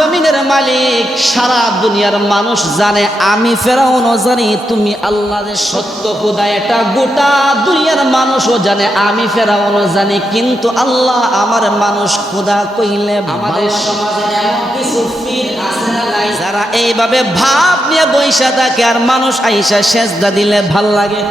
জমিনের মালিক সারা দুনিয়ার মানুষ জানে আমি ফেরাউনও জানি তুমি আল্লাহ সত্য খুদা এটা গোটা দুনিয়ার মানুষও জানে আমি ফেরাউনও জানি কিন্তু আল্লাহ আমার মানুষ খুদা কইলে আমাদের সমাজে এমন কিছু যারা এইভাবে ভাব নিয়ে বৈশা থাকে আর মানুষ আইসা সেজদা দিলে ভালো লাগে।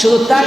শুধু তাই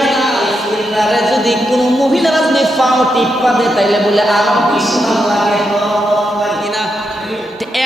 না যদি কোনো মহিলারা যদি পাও টিপ্পা দেয় তাইলে বলে আরও বেশি ভালো লাগে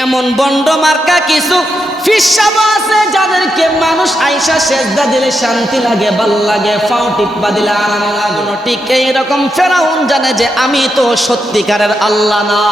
এমন বন্ড মার্কা কিছু আছে যাদেরকে মানুষ আইসা সেজদা দিলে শান্তি লাগে ভালো লাগে, ফাও টিপ্পা দিলে আরাম লাগে। ঠিক এইরকম ফেরাউন জানে যে আমি তো সত্যিকারের আল্লাহ না,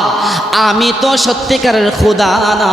আমি তো সত্যিকারের খুদা না।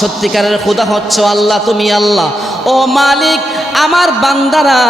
সত্যিকারের খুদা হচ্ছে আল্লাহ, তুমি আল্লাহ। ও মালিক, আমার বান্দারা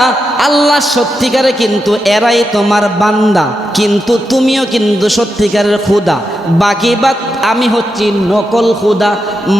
আল্লাহ সত্যিকারে কিন্তু এরাই তোমার বান্দা, কিন্তু তুমিও কিন্তু সত্যিকারের খুদা বাকি বাদ আমি হচ্ছি নকল খুদা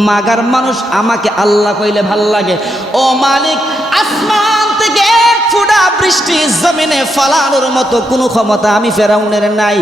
মাগার মানুষ আমাকে আল্লাহ কইলে ভালো লাগে। ও মালিক, আসমান থেকে ফুটা বৃষ্টি জমিনে ফালানোর মতো কোনো ক্ষমতা আমি ফেরাউনের নাই।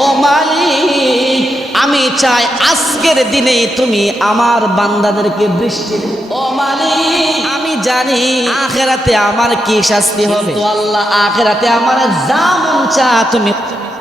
ও মালিক, আমি চাই আজকের দিনে তুমি আমার বান্দাদেরকে বৃষ্টি। ও মালিক জানি আখেরাতে আমার কি শাস্তি হবে। তো আল্লাহ আখেরাতে আমার যা মন চা তুমি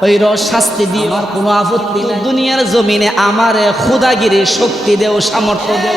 ওই রস শাস্তি দিও। আমার কোনো আপত্তি দুনিয়ার জমিনে আমার খুদাগিরির শক্তি দেও সামর্থ্য দেও।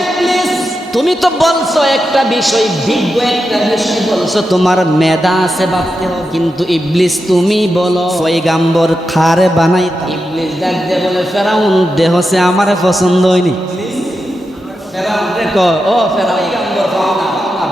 তুমি তো বলছো একটা বিষয় বিজ্ঞ একটা বিষয় বলছো তোমার মেধা আছে ভাবতে। কিন্তু ইবলিস তুমি বলো। পয়গাম্বর খারে বানাই ইবলিস ডাক দিয়ে বলে ফেরাউন দেহ সে আমার পছন্দ হয়নি। ফেরাউন কয়, ও ফেরাউন।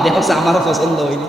দেহ সে আমার পছন্দ হয়নি।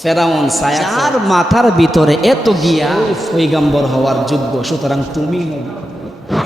ফেরাউন ছায়া আর মাথার ভিতরে এত গিয়া পৈগাম্বর হওয়ার যোগ্য সুতরাং তুমি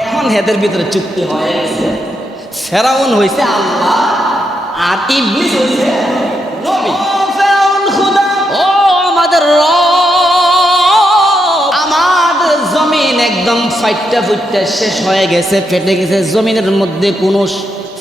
এখন হেদের ভিতরে চুক্তি হয়ে গেছে। ফেরাউন হইছে আল্লাহ আর ইবলিস হইছে নবী। ফেরাউন খুদা। ও আমাদের আমাদের জমিন একদম ফাইটটা ফুটটা শেষ হয়ে গেছে ফেটে গেছে। জমিনের মধ্যে কোনো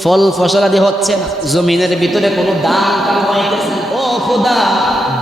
ফল ফসলাদি হচ্ছে না। জমিনের ভিতরে কোনো দান কাম হইতেছে। ও খুদা,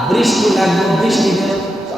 বৃষ্টি লাগবে, বৃষ্টি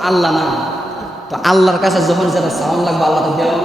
আল্লাহ না। তো আল্লাহর কাছে যখন যেটা সাউন্ড লাগবে, আল্লাহ তো দেওয়া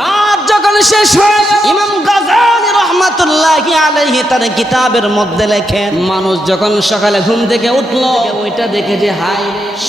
রাত যখন শেষ হয়ে ইমাম গাজালি রহমাতুল্লাহি আলাইহি তার কিতাবের মধ্যে লেখেন, মানুষ যখন সকালে ঘুম থেকে উঠল, ওইটা দেখে যে হাই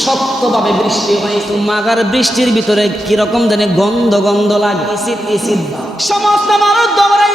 শক্তভাবে বৃষ্টি হয়েছে। মাগার বৃষ্টির ভিতরে কীরকম জানি গন্ধ গন্ধ লাগে। সমস্ত মানুষ দৌড়াইয়া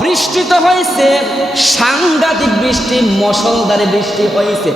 বৃষ্টি তো হয়েছে, সাংঘাতিক বৃষ্টি মশলদারে বৃষ্টি হয়েছে।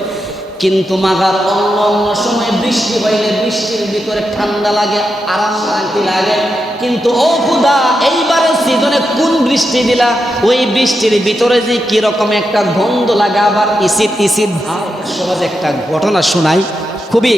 কিন্তু মাগার অন্য অন্য সময় বৃষ্টি হইলে বৃষ্টির ভিতরে ঠান্ডা লাগে, আরাম শান্তি লাগে। কিন্তু ও খুদা, এইবারে সিজনে কোন বৃষ্টি দিলা? ওই বৃষ্টির ভিতরে যে কীরকম একটা গন্ধ লাগে আবার ইসিদ ইসিদ ভাব। সহজ একটা ঘটনা শোনাই। খুবই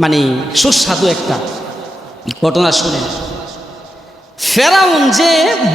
মানে সুস্বাদু একটা ঘটনা শুনে। ফেরাউন যে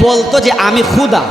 বলতো যে আমি খুদা,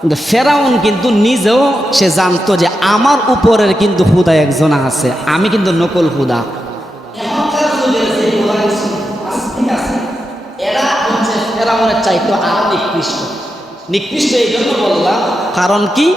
কিন্তু ফেরাউন কিন্তু নিজেও সে জানতো যে আমার উপরের কিন্তু খুদা একজন আছে, আমি কিন্তু নকল হচ্ছে ফেরাউনের চাইতো আরও নিকৃষ্ট। এই বললাম, কারণ কি?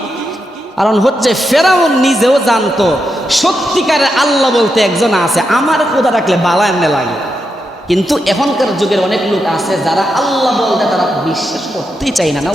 কারণ হচ্ছে ফেরাউন নিজেও জানতো, সত্যিকারের আল্লাহ বলতে একজন আছে, আমার খুদা রাখলে বালা এনে লাগে কিন্তু এখনকার যুগের অনেক লোক আছে যারা আল্লাহ বলতে তারা বিশ্বাস করতেই চাই না না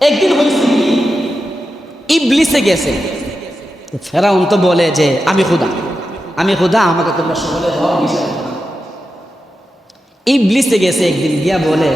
একদিন হয়েছে ইবলিসে গেছে। ফেরাউন তো বলে যে, আমি খুদা। আমি খুদা, আমাকে তোমরা সকলে ইবলিসে গেছে একদিন, গিয়া বলে,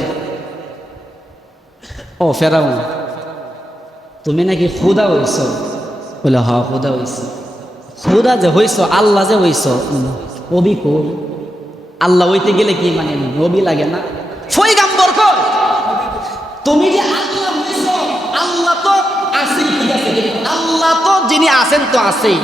ও ফেরাউন, তুমি নাকি খুদা হইছ? বলে হ খুদা হইছ। খুদা যে হইছ, আল্লাহ যে হইছ? কবি কই? আল্লাহ হইতে গেলে কি মানে নবী লাগে না? ফৈগাম্বর কর তুমি যে আল্লাহ তো আছেই আল্লাহ তো যিনি আছেন তো আছেই।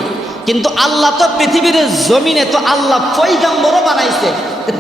কিন্তু আল্লাহ তো পৃথিবীর জমিনে তো আল্লাহ ফৈগাম্বরও বানাইছে।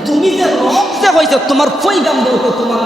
তুমি যে রব যে হইছ, তোমার ফৈগাম্বর তো তোমার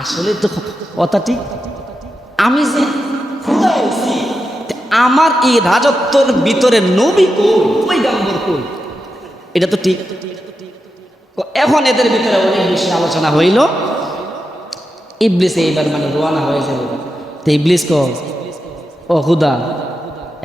আসলে তো কথা ঠিক। আমি যে আমার এই রাজত্বর ভিতরে নবী কই পৈগাম্বর কই? এটা তো ঠিক। এখন এদের ভিতরে অনেক বেশি আলোচনা হইল। ইবলিস এইবার মানে রোয়ানা হয়েছে তো ইবলিস কো ও খুদা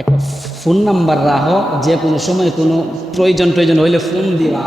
একটা ফোন নাম্বার রাখো, যে কোনো সময় কোনো প্রয়োজন প্রয়োজন হইলে ফোন দিবা।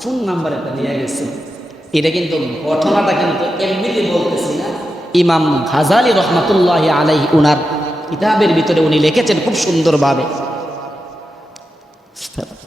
ফোন নাম্বার একটা দিয়ে গেছে। এটা কিন্তু ঘটনাটা কিন্তু এমনিতে বলতেছি না। ইমাম ঘাজালি রহমাতুল্লাহ আলাই উনার কিতাবের ভিতরে উনি লিখেছেন খুব সুন্দরভাবে।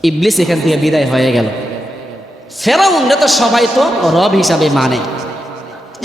ইবলিস এখান থেকে বিদায় হয়ে গেল। ফেরাউনরা তো সবাই তো রব হিসাবে মানে।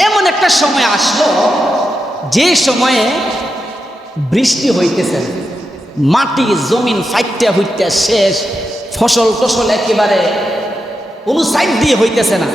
এমন একটা সময় আসলো, যে সময়ে বৃষ্টি হইতেছে, মাটি, জমিন ফাইটটা হইতে শেষ, ফসল টসল একেবারে কোনো সাইড দিয়ে হইতেছে না।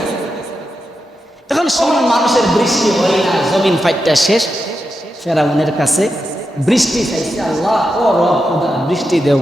এখন সব মানুষের বৃষ্টি হয় না, জমিন ফাইটটা শেষ। ফেরাউনের কাছে বৃষ্টি চাইছে, আল্লাহ, ও রব বৃষ্টি দেও।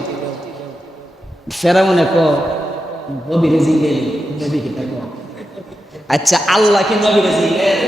ফেরাউনে ক নবীরে জিগেল নবী কি তাকো আচ্ছা আল্লাহ কি নবীরে জিগেল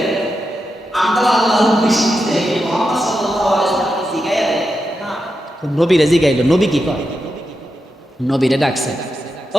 আমরা আল্লাহ মুহাম্মদ সাল্লাল্লাহু আলাইহি ওয়াসাল্লাম জিগাইয়া নবীরে নবী কি কয়? নবীরে ডাকছে।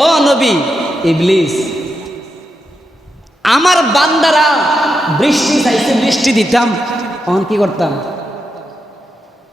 ও নবী, ইবলিস, আমার বান্দারা বৃষ্টি চাইছে, বৃষ্টি দিতাম তখন কি করতাম?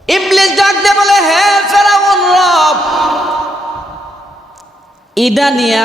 ইবলিস ডাক বলে, হে ফেরাউন রব ইদা নিয়া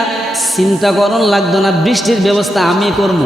চিন্তা করন, লাগতো না, বৃষ্টির ব্যবস্থা আমি করব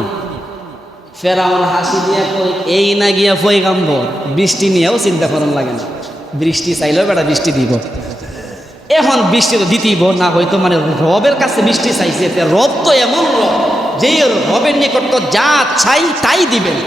ফেরাউন হাসি দিয়া কই এই না গিয়া পয়গাম্বর, বৃষ্টি নিয়েও চিন্তা করন লাগে না। বৃষ্টি চাইলেও বেটা বৃষ্টি দিব। এখন বৃষ্টি তো দিতেইব, না হয়তো মানে রবের কাছে বৃষ্টি চাইছে রব তো এমন রব যে রবের নিকট তো যা চাই তাই দিবেন।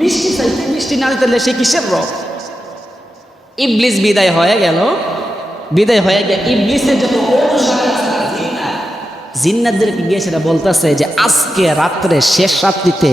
বৃষ্টি চাইছে, বৃষ্টি না দিতে সে কিসের রব? ইবলিস বিদায় হয়ে গেল। বিদায় হয়ে গেল ইবলিসের যত অনুসারী জিন্নাতদেরকে গিয়ে সেটা বলতেছে যে, আজকে রাত্রে শেষ রাত্রিতে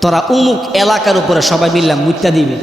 তোরা উমুক এলাকার উপরে সবাই মিললাম মুত্যা দিবি।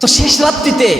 তো শেষ রাত্রিতে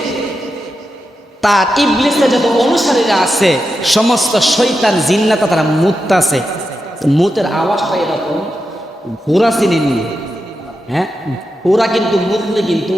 তার ইবলিসের যত অনুসারীরা আছে, সমস্ত শৈতান জিন্নাতা তারা মুত আছে মুতের আওয়াজটা এরকম ঘোরা চিনে নিয়ে। হ্যাঁ? ঘোড়া কিন্তু, মুতলে কিন্তু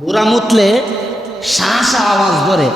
ঘোড়া মুতলে শাঁসা আওয়াজ ধরে।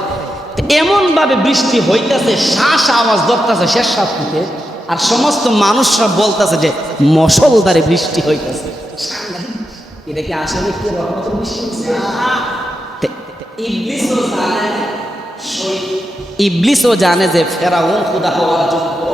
এমন ভাবে বৃষ্টি হইতেছে শ্বাস আওয়াজ ধরতেছে শেষ রাত্রিতে আর সমস্ত মানুষরা বলতেছে যে মশলদারে বৃষ্টি হইতেছে। ইবলিসও জানে শৈ- যে ফেরাউন খুদা হওয়ার যোগ্য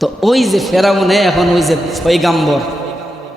তো ওই যে ফেরাউনে, এখন ওই যে ফৈগাম্বর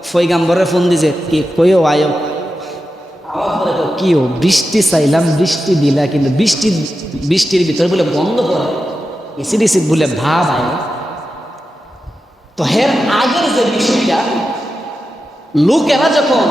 ফৈগাম্বরে ফোন দিছে কি কইও আয়ো আওয়াজ করে কয়, কি ও বৃষ্টি চাইলাম বৃষ্টি দিলা কিন্তু বৃষ্টি বৃষ্টির ভিতরে বলে বন্ধ করে এসি ডিসি বলে ভাব আয় তো হের আগের যে বিষয়টা লোকেরা যখন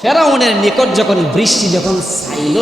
ফেরাউনের নিকট যখন বৃষ্টি যখন চাইল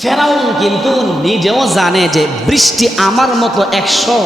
ফেরাউন কিন্তু নিজেও জানে যে বৃষ্টি আমার মতো একশো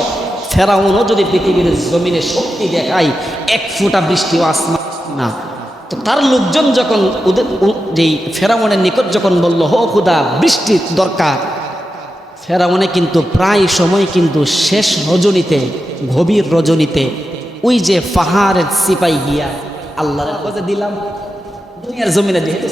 ফেরাউনও যদি পৃথিবীর জমিনে শক্তি দেখায়, এক ফোঁটা বৃষ্টিও আসমান না। তো তার লোকজন যখন ওদের যেই ফেরাউনের নিকট যখন বলল হো খুদা বৃষ্টি দরকার। ফেরাউনে কিন্তু প্রায় সময় কিন্তু শেষ রজনীতে, গভীর রজনীতে ওই যে পাহাড়ের সিপাই গিয়া আল্লাহর কাছে দিলাম। দুনিয়ার জমিনে যেহেতু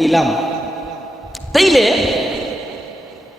দিলাম। তাইলে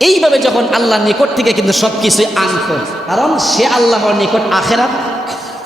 এইভাবে যখন আল্লাহর নিকট থেকে কিন্তু সব কিছুই আনত, কারণ সে আল্লাহর নিকট আখেরাত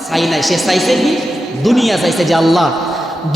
চাই নাই, সে চাইছে কি? দুনিয়া চাইছে যে আল্লাহ,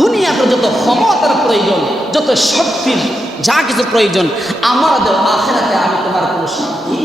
দুনিয়াতে যত ক্ষমতার প্রয়োজন, যত শক্তির, যা কিছু প্রয়োজন, আমার আখেরাতে আমি তোমার কোনো শান্তি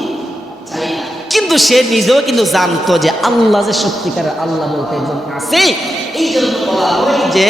চাই না। কিন্তু সে নিজেও কিন্তু জানতো যে আল্লাহ যে সত্যিকারের আল্লাহ বলতে একজন আছে, এই জন্য বলা হয় যে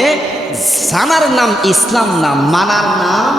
জানার নাম ইসলাম নাম মানার নাম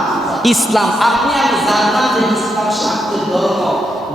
ইসলাম, আপনি আমি জানলাম যে ইসলাম শান্তির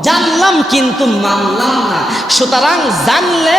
জানলাম কিন্তু মানলাম না। সুতরাং জানলে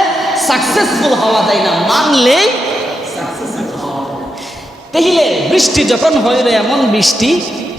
সাকসেসফুল হওয়া যায় না যায়। তাইলে বৃষ্টি যখন হইল, এমন বৃষ্টি,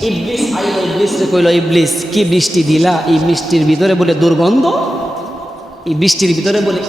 ইবলিস আইল, ইবলিস কইল, ইবলিস, কি বৃষ্টি দিলা? এই বৃষ্টির ভিতরে বলে দুর্গন্ধ। এই বৃষ্টির ভিতরে বলে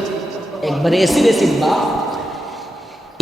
একবারে এসিড এসিড বা।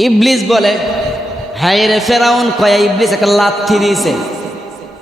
ইবলিস বলে হ্যাঁ রে ফেরাউন, কয়া ইবলিস একটা লাথি দিয়েছে।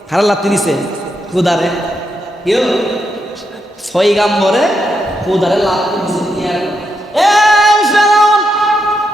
খারাপ লাথি দিছে খুদারে কেউ? ছয়গাম্বরে খুদারে লাথি দিছে দিয়ে এই ফেরাউন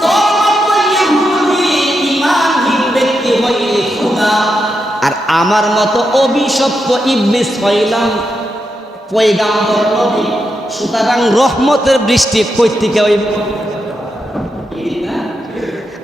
তোর মতো ইহুদি ঈমানহীন ব্যক্তি হইলে খোদা আর আমার মতো অভিশপ্ত ইবলিস হইলাম পয়গাম্বর নবী, সুতরাং রহমতের বৃষ্টি থেকে হইব।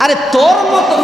আর তোর মতো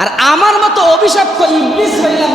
আর আমার মতো অভিশপ্ত ইবলিস হইলাম।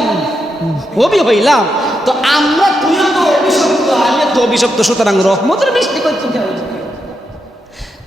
হইলাম। তো আমরা তুইও তো অভিশপ্ত আমি তো অভিশপ্ত, সুতরাং রহমতের বৃষ্টি করতে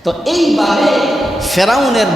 তো এইভাবে ফেরাউনের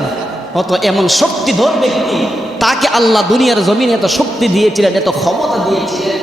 মতো এমন শক্তিধর ব্যক্তি, তাকে আল্লাহ দুনিয়ার জমিনে এত শক্তি দিয়েছিলেন, এত ক্ষমতা দিয়েছিলেন,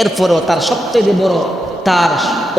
এরপরেও তার সবচেয়ে বড়, তার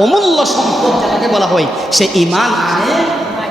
অমূল্য সম্পদ যেটাকে বলা হয়, সে ইমান আনে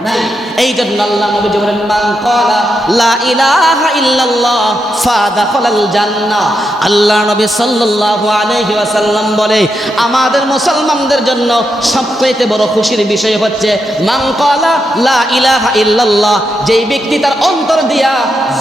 নাই। এই জন্য আল্লাহ নবী যে বলেন, মান ক্বালা, লা ইলাহা ইল্লাল্লাহ, ফাদাখালাল জান্নাহ। আল্লাহ নবী সাল্লাল্লাহু আলাইহি ওয়াসাল্লাম বলে, আমাদের মুসলমানদের জন্য সবচেয়ে বড় খুশির বিষয় হচ্ছে, মান ক্বালা, লা ইলাহা ইল্লাল্লাহ, যেই ব্যক্তি তার অন্তর দিয়া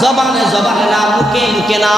জবানে জবানে না, মুখে মুখে না,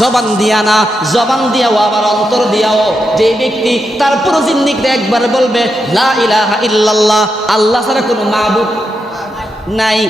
জবান দিয়া না, জবান দিয়াও আবার অন্তর দিয়াও, যেই ব্যক্তি তার পুরো জিন্দিগিতে একবার বলবে, লা ইলাহা ইল্লাল্লাহ, আল্লাহ ছাড়া কোনো মাবুদ নাই।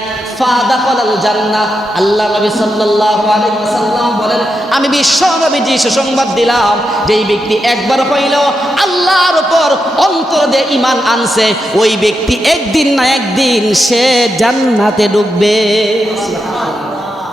আল্লাহ নবী ওয়াসাল্লাম বলেন, আমি বিশ্ব নবীজি সুসংবাদ দিলাম, যেই ব্যক্তি একবার হইলেও আল্লাহর উপর অন্তর দিয়ে ঈমান আনছে, ওই ব্যক্তি একদিন না একদিন সে জান্নাতে ঢুকবে।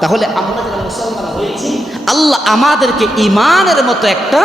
তাহলে আমরা যারা মুসলমান হয়েছি, আল্লাহ আমাদেরকে ইমানের মতো একটা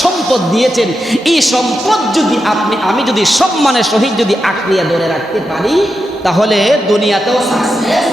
সম্পদ দিয়েছেন। এই সম্পদ যদি আপনি, আমি যদি সম্মানের সহিত যদি আঁকড়িয়া ধরে রাখতে পারি তাহলে দুনিয়াতেও সাকসেস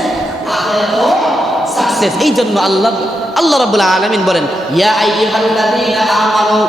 সাকসেস এই জন্য আল্লাহ আল্লাহ রাব্বুল আলামিন বলেন, ইয়া আইয়ুহাল্লাযীনা আমানু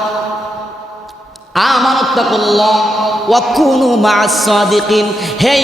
হে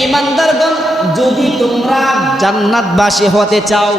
যদি তোমরা জান্নাতবাসী হতে চাও,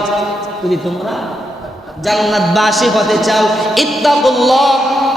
যদি তোমরা জান্নাতবাসী হতে চাও, ইত্তাকুল্লাহ,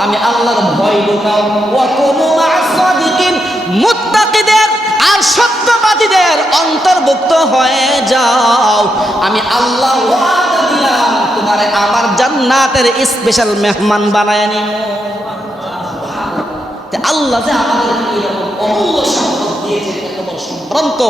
আমি আল্লাহর ভয় লুকাও। ওয়া কুনু মা'আস মুত্তাকিদের আর সত্যবাদীদের অন্তর্ভুক্ত হয়ে যাও। আমি আল্লাহ তোমারে আমার জান্নাতের স্পেশাল মেহমান বানায় নি আল্লাহ যে আমাদের সম্পদ দিয়েছে সম্ভ্রান্ত,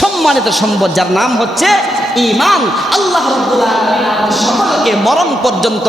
সম্মানিত সম্পদ, যার নাম হচ্ছে ঈমান। আল্লাহ সকলকে মরণ পর্যন্ত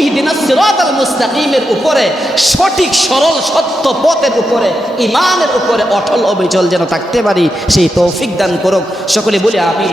ইহদিনা সিরাতাল মুস্তাকিমের উপরে, সঠিক, সরল, সত্য পথের উপরে ইমানের উপরে অটল অবিচল যেন থাকতে পারি, সেই তৌফিক দান করুক। সকলে বলে আমি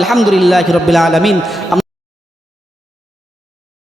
আলহামদুলিল্লাহ রবিল আলামিন।